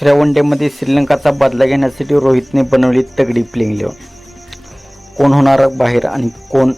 दुसऱ्या वन डेमध्ये श्रीलंकाचा बदला घेण्यासाठी रोहितने बनवली तगडी प्लेइंग इलेव्हन कोण होणार बाहेर आणि कोण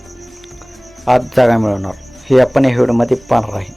आज जागा मिळवणार हे आपण या व्हिडिओमध्ये पाहणार आहे.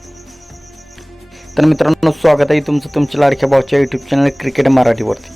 तर मित्रांनो स्वागत आहे तुमचं तुमच्या लाडक्या भाऊच्या यूट्यूब चॅनल क्रिकेट मराठीवरती.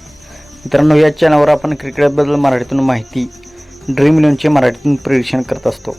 मित्रांनो या चॅनलवर आपण क्रिकेटबद्दल मराठीतून माहिती ड्रीम इलेवनचे मराठीतून प्रिडिक्शन करत असतो.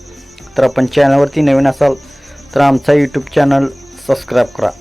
तर आपण चॅनलवरती नवीन असाल तर आमचा यूट्यूब चॅनल सबस्क्राईब करा.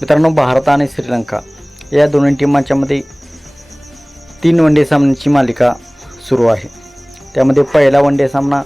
मित्रांनो भारत आणि श्रीलंका या दोन्ही टीमांच्यामध्ये तीन वन डे सामन्यांची मालिका सुरू आहे. त्यामध्ये पहिला वन डे सामना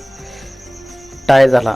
टाय झाला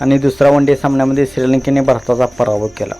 आणि दुसरा वन डे सामन्यामध्ये श्रीलंकेने भारताचा पराभव केला.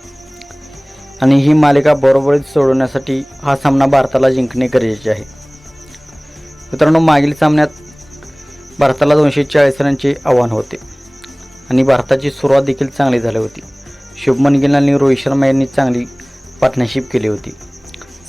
आणि ही मालिका बरोबरीत सोडवण्यासाठी हा सामना भारताला जिंकणे गरजेचे आहे. मित्रांनो मागील सामन्यात भारताला दोनशे चाळीस रनचे आव्हान होते आणि भारताची सुरुवात देखील चांगली झाली होती. शुभमन गिल आणि रोहित शर्मा यांनी चांगली पार्टनरशिप केली होती.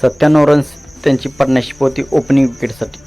सत्त्याण्णव रन्स त्यांची पन्नाशी होती ओपनिंग विकेटसाठी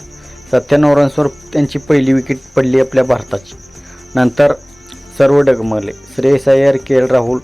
सत्त्याण्णव रन्सवर त्यांची पहिली विकेट पडली आपल्या भारताची. नंतर सर्व डगमगले. श्रेयस अय्यर के एल राहुल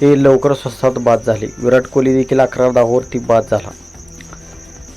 हे लवकर स्वस्तात बाद झाले. विराट कोहली देखील अकरा धावावरती बाद झाला.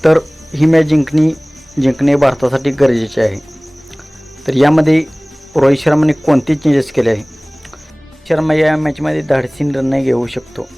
तर ही मॅच जिंकणी जिंकणे भारतासाठी गरजेचे आहे. तर यामध्ये रोहित शर्माने कोणते चेंजेस केले आहे? शर्मा या मॅचमध्ये धाडसीन निर्णय घेऊ शकतो.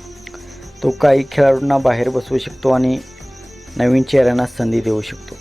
तो काही खेळाडूंना बाहेर बसवू शकतो आणि नवीन चेहऱ्यांना संधी देऊ शकतो.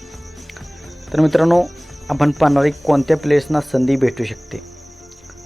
तर मित्रांनो आपण पाहणारे कोणत्या प्लेयर्सना संधी भेटू शकते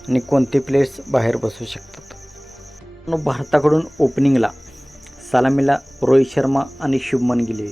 आणि कोणते प्लेयर्स बाहेर बसू शकतात. भारताकडून ओपनिंगला सलामीला रोहित शर्मा आणि शुभमन गिल.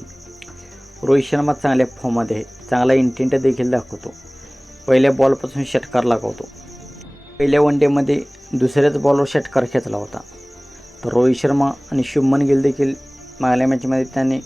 रोहित शर्मा चांगल्या फॉर्ममध्ये आहे. चांगला इंटेंट देखील दाखवतो. पहिल्या बॉलपासून षटकार लागवतो. पहिल्या वन डेमध्ये दुसऱ्याच बॉलवर षटकार खेचला होता. तर रोहित शर्मा आणि शुभमन गिल देखील मागल्या मॅचमध्ये त्याने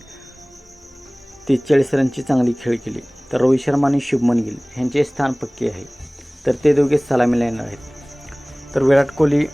तीस रनची चांगली खेळ केली. तर रोहित शर्मा आणि शुभमन गिल यांचे स्थान पक्के आहे. तर ते दोघे सलामीला येणार आहेत. तर विराट कोहली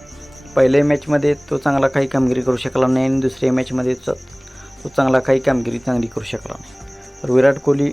पहिल्या मॅचमध्ये तो चांगला काही कामगिरी करू शकला नाही आणि दुसऱ्या मॅचमध्ये तो चांगला काही कामगिरी चांगली करू शकला नाही. तर विराट कोहली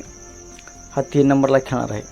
हा तीन नंबरला खेळणार आहे.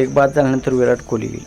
एक बाद झाल्यानंतर विराट कोहली येईल.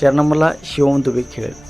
चार नंबरला शिवम दुबे खेळेल.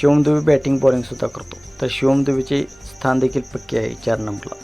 शिवम बॅटिंग बॉलिंगसुद्धा करतो. तर शिवम स्थान देखील पक्के आहे चार नंबरला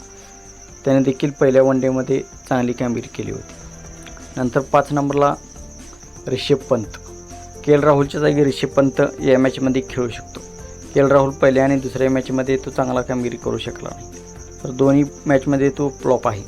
त्याने देखील पहिल्या वन डेमध्ये चांगली कामगिरी केली होती. नंतर पाच नंबरला रिषभ पंत. के एल राहुलच्या जागी रिषभ पंत या मॅचमध्ये खेळू शकतो. के एल राहुल पहिल्या आणि दुसऱ्या मॅचमध्ये तो चांगला कामगिरी करू शकला नाही. तर दोन्ही मॅचमध्ये तो फ्लॉप आहे.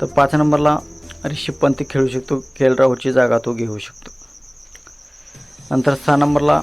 तर पाच नंबरला रिषभ पंत खेळू शकतो. के एल राहुलची जागा तो घेऊ शकतो. नंतर सहा नंबरला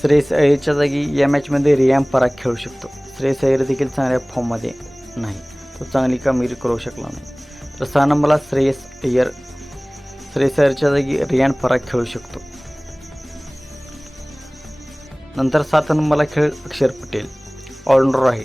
श्रेयस अय्यरच्या जागी या मॅचमध्ये रियाम पराग खेळू शकतो. श्रेयस अय्यर देखील चांगल्या फॉर्ममध्ये नाही. तो चांगली कामगिरी करू शकला नाही. तर सहा नंबरला श्रेयस अय्यर श्रेयस अय्यरच्या जागी रियान पराग खेळू शकतो. नंतर सात नंबरला खेळ अक्षर पटेल. ऑलराऊंडर आहे.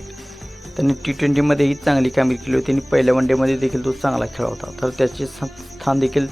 त्यांनी टी ट्वेंटीमध्येही चांगली कामगिरी केली होती आणि पहिल्या वन डेमध्ये देखील तो चांगला खेळ होता. तर त्याचे स्थान देखील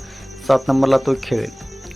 सात नंबरला तो खेळेल.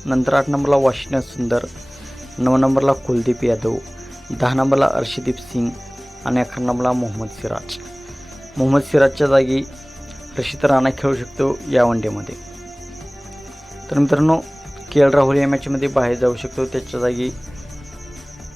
नंतर आठ नंबरला वॉशिंग्टन सुंदर. नऊ नंबरला कुलदीप यादव दहा नंबरला अर्षदीप सिंग आणि अकरा नंबरला मोहम्मद सिराज. मोहम्मद सिराजच्या जागी रशीद राणा खेळू शकतो या वन डेमध्ये तर मित्रांनो के एल राहुल या मॅचमध्ये बाहेर जाऊ शकतो. त्याच्या जागी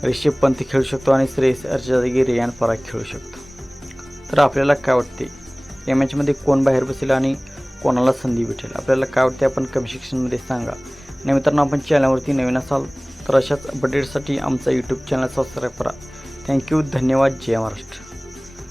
रिषभ पंत खेळू शकतो आणि श्रेयस अय्यरच्या जागी रियान पराग खेळू शकतो. तर आपल्याला काय वाटते? या मॅचमध्ये कोण बाहेर बसेल आणि कोणाला संधी भेटेल? आपल्याला काय वाटते? आपण कमी सेक्शनमध्ये सांगा. आणि मित्रांनो आपण चॅनलवरती नवीन असाल तर अशाच अपडेटसाठी आमचा यूट्यूब चॅनल सबस्क्राईब करा. थँक्यू धन्यवाद. जय महाराष्ट्र.